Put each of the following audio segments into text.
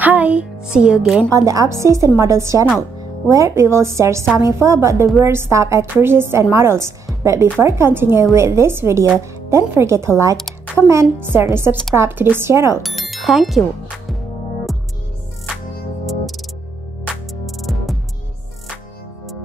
Hi, see you again on the Obsession Models channel, where we will share some info about the world's top actresses and models. But before continuing with this video, don't forget to like, comment, share, and subscribe to this channel. Thank you.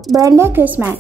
Brenda Guzman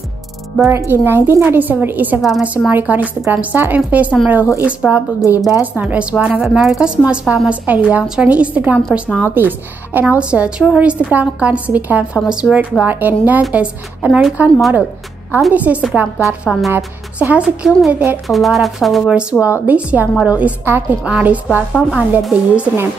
Born in 1997 is a famous American Instagram star and fashion model who is probably best known as one of America's most famous and young trendy Instagram personalities. And also, through her Instagram account, she became famous worldwide and known as American Model. On this Instagram platform map, she has accumulated a lot of followers while this young model is active on this platform under the username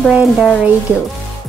Brenda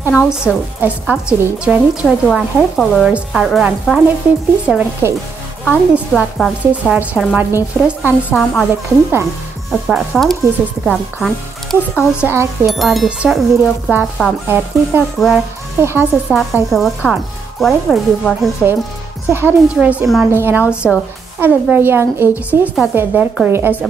And also, as of today, 2021, her followers are around 457k. On this platform, she shares her modeling photos and some other content. Apart from his Instagram account, he's also active on the short video platform at TikTok where he has a subtitle account. Whatever before her fame, she had interest in modeling and also at a very young age, she started their career as a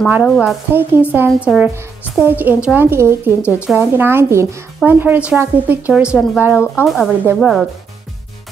model while taking center stage in 2018 to 2019 when her attractive pictures went viral all over the world.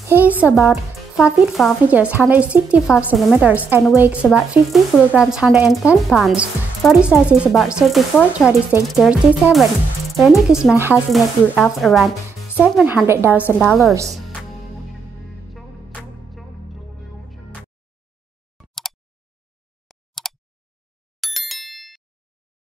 He is about 5 feet 4 meters 165 centimeters and weighs about 50 kilograms 110 pounds. Body size is about 34, 26, 37. Brenda Guzman has a net worth of around $700,000.